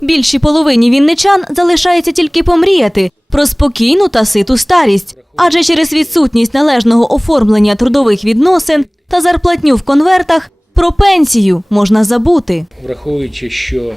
Більшій половині вінничан залишається тільки помріяти про спокійну та ситу старість, адже через відсутність належного оформлення трудових відносин та зарплатню в конвертах про пенсію можна забути. враховуючи, що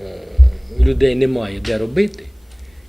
е, людей немає де робити,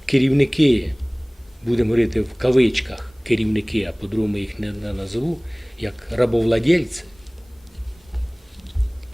керівники, будемо говорити в кавичках керівники, а по-другому їх не, назву, як рабовладельці,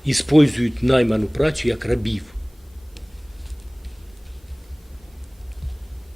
іспользують найману працю як рабів.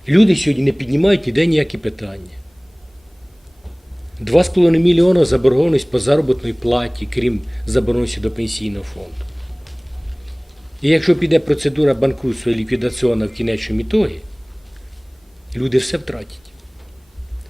Люди сьогодні не піднімають ніде ніякі питання. 2,5 мільйона заборгованість по заробітній платі, крім заборгованості до пенсійного фонду. І якщо піде процедура банкрутства і ліквідаційна в кінечному ітогі, люди все втратять.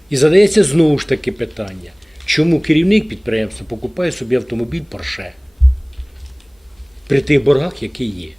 І задається знову ж таки питання, чому керівник підприємства покупає собі автомобіль Porsche при тих боргах, які є.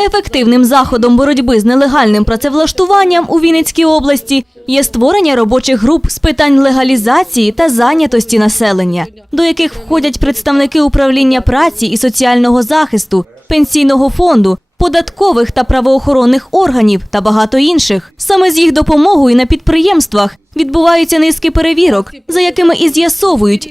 Ефективним заходом боротьби з нелегальним працевлаштуванням у Вінницькій області є створення робочих груп з питань легалізації та зайнятості населення, до яких входять представники управління праці і соціального захисту, пенсійного фонду, податкових та правоохоронних органів та багато інших. Саме з їх допомогою на підприємствах відбуваються низки перевірок, за якими і з'ясовують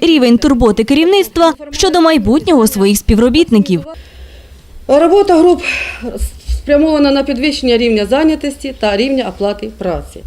рівень турботи керівництва щодо майбутнього своїх співробітників. Робота груп спрямована на підвищення рівня зайнятості та рівня оплати праці.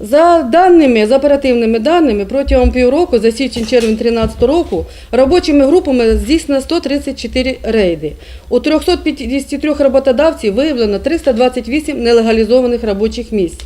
За даними, за оперативними даними, протягом півроку, за січень-червень 2013 року, робочими групами здійснено 134 рейди. У 353 роботодавців виявлено 328 нелегалізованих робочих місць.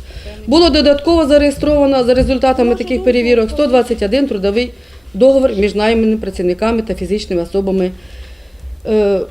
Було додатково зареєстровано за результатами таких перевірок 121 трудовий договір між найманими працівниками та фізичними особами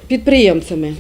підприємцями.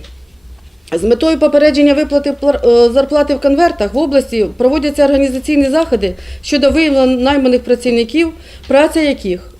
З метою попередження виплати е, зарплати в конвертах в області проводяться організаційні заходи щодо виявлення найманих працівників, праця яких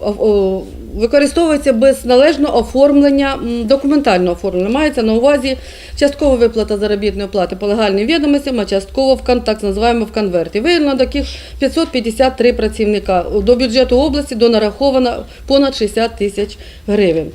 використовується без належного оформлення, документального оформлення. Мається на увазі часткова виплата заробітної плати по легальним відомостям, а частково в так називаємо в конверті. Виявлено таких 553 працівника. До бюджету області донараховано понад 60 тисяч гривень.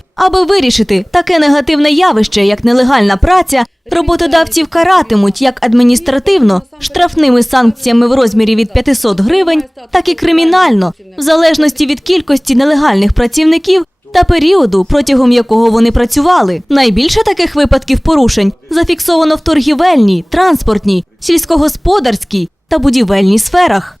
Аби вирішити таке негативне явище, як нелегальна праця, роботодавців каратимуть як адміністративно, штрафними санкціями в розмірі від 500 гривень, так і кримінально, в залежності від кількості нелегальних працівників та періоду, протягом якого вони працювали. Найбільше таких випадків порушень зафіксовано в торгівельній, транспортній, сільськогосподарській та будівельній сферах.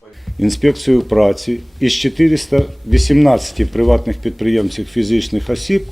Інспекцією праці із 418 приватних підприємців фізичних осіб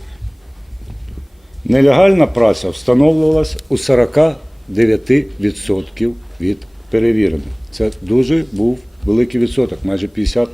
нелегальна праця встановлювалась у 49% від перевірених. Це дуже був великий відсоток, майже 50%.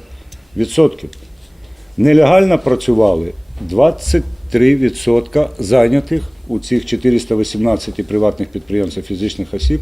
Нелегально працювали 23% зайнятих у цих 418 приватних підприємців фізичних осіб,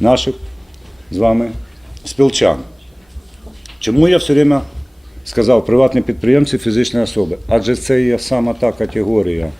наших з вами спілчан. Чому я все время сказав приватні підприємці, фізичні особи? Адже це є саме та категорія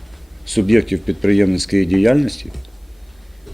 суб'єктів підприємницької діяльності,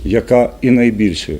яка і найбільше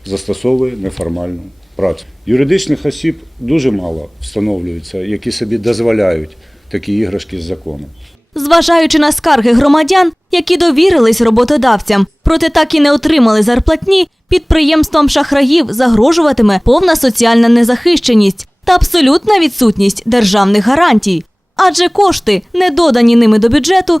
застосовує неформальну працю. Юридичних осіб дуже мало встановлюється, які собі дозволяють такі іграшки з законом. Зважаючи на скарги громадян, які довірились роботодавцям, проте так і не отримали зарплатні, підприємствам шахраїв загрожуватиме повна соціальна незахищеність та абсолютна відсутність державних гарантій. Адже кошти, не додані ними до бюджету,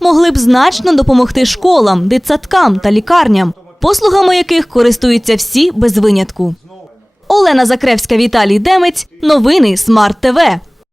могли б значно допомогти школам, дитсадкам та лікарням, послугами яких користуються всі без винятку. Олена Закревська, Віталій Демець. Новини Смарт ТВ.